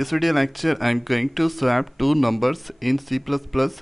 this video lecture I'm going to swap two numbers in C++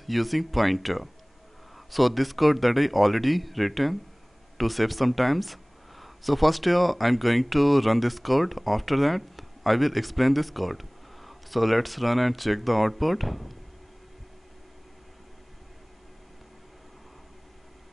using pointer. So this code that I already written to save some times. So first here I'm going to run this code. After that I will explain this code. So let's run and check the output.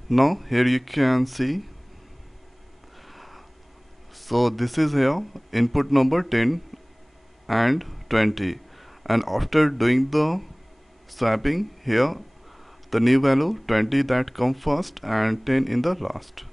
Now here you can see so this is here input number 10 and 20 and after doing the swapping here the new value 20 that come first and 10 in the last.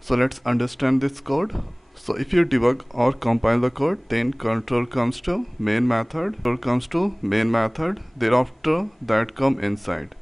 So let's understand this code. So if you debug or compile the code then control comes to main method control comes to main method thereafter that come inside.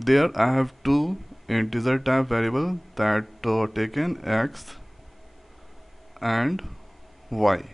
There I have two integer type variable that uh, taken x and y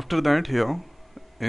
after that here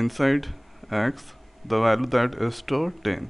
inside x the value that is stored 10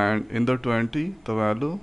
and in the 20 the value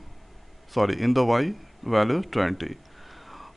sorry in the y value 20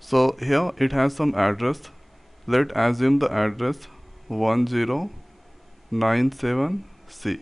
so here it has some address. Let assume the address 1097c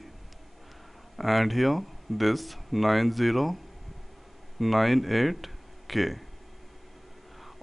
and here this 9098k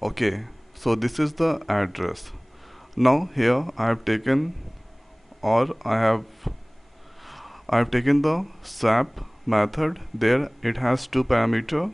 okay so this is the address now here I have taken or I have I have taken the swap method. There it has two parameter.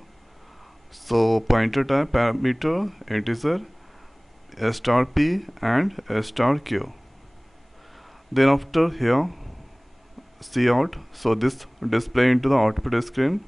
So pointer type parameter integer star p and star q. Then after here cout so this display into the output screen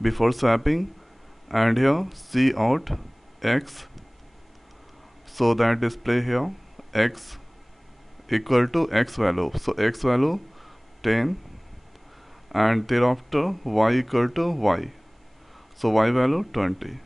before swapping and here cout x. So that display here x equal to x value. So x value 10 and thereafter y equal to y. So y value 20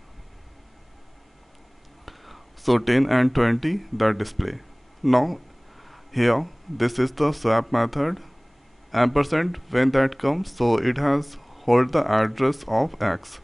so 10 and 20 that display. Now here this is the swap method. Ampersand when that comes so it has hold the address of x.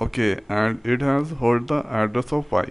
Okay and it has hold the address of y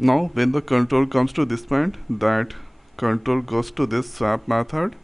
now when the control comes to this point that control goes to this swap method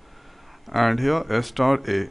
and here S star A.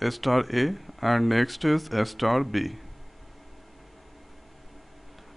S star A and next is S star B.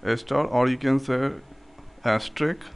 S star or you can say asterisk.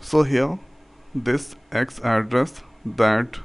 So here this X address that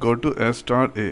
go to S star A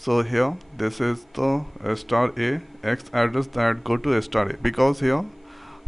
so here this is the star a x address that go to star a. Because here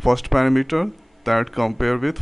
first parameter that compare with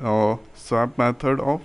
uh, swap method of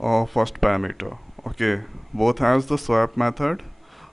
uh, first parameter. Okay both has the swap method.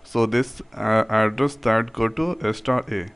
So this uh, address that go to star a.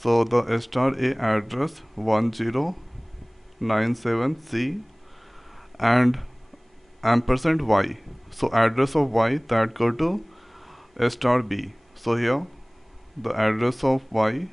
So the star a address 1097c and ampersand y. So address of y that go to a star b. So here the address of y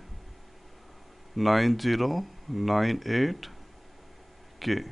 9098k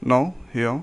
now here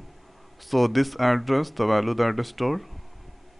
so this address the value that is stored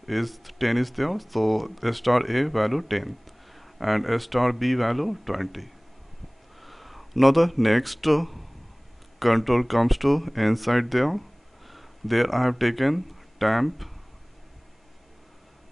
is 10 is there. So a star a value 10 and a star b value 20 now the next uh, control comes to inside there. There I have taken temp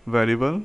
variable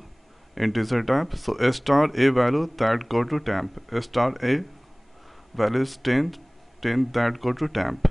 integer type. So a star a value that go to temp a star a value is 10 10 that go to temp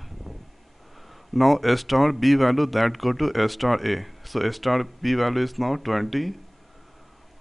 now a star b value that go to a star a. So a star b value is now 20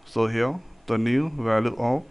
so here the new value of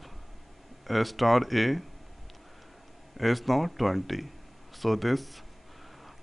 a star a is now 20 so this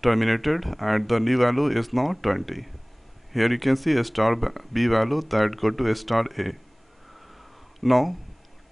terminated and the new value is now 20 here you can see a star b value that go to a star a. Now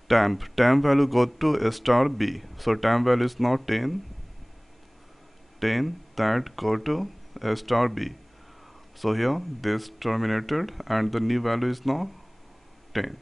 temp temp value go to a star b. So temp value is now 10 10 that go to a star b. So here this terminated and the new value is now 10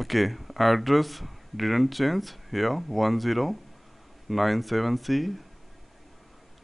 okay address didn't change. Here 1097c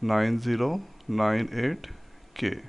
9098k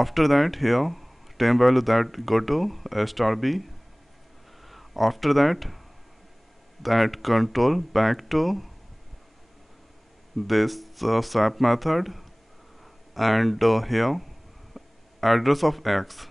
after that here temp value that go to a star b. After that that control back to this uh, swap method and uh, here address of x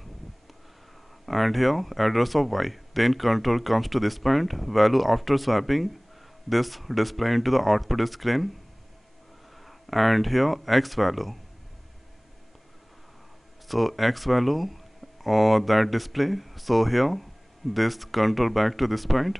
and here address of y. Then control comes to this point value after swapping this display into the output screen and here x value so x value or that display. So here this control back to this point.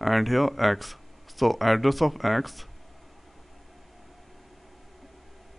And here x. So address of x.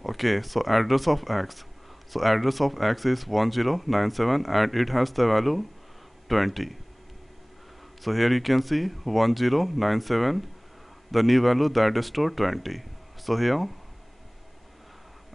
Okay so address of x. So address of x is 1097 and it has the value 20 so here you can see 1097 the new value that is to 20 so here.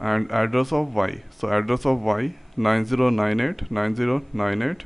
And address of y. So address of y 9098 9098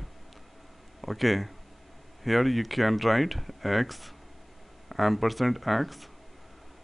okay here you can write x ampersand x.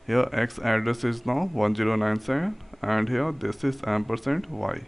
Here x address is now 1097 and here this is ampersand y.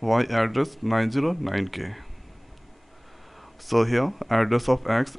Y address 909k so here address of x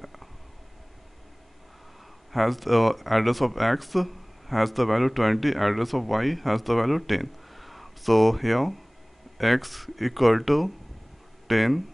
has the address of x has the value 20 address of y has the value 10 so here x equal to 10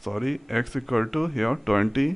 sorry x equal to here 20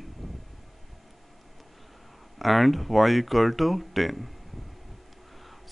and y equal to 10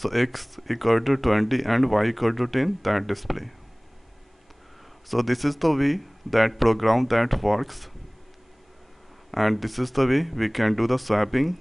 so x equal to 20 and y equal to 10 that display. So this is the way that program that works and this is the way we can do the swapping.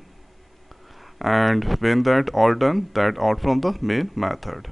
And when that all done that out from the main method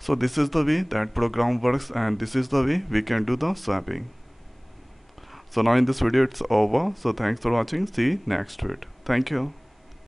so this is the way that program works and this is the way we can do the swapping. So now in this video it's over. So thanks for watching. See you next video. Thank you